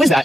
What is that?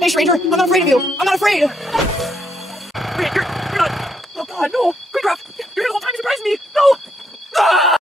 Hey, stranger, I'm not afraid of you. I'm not afraid. Wait, you're, you're not. Oh, God, no.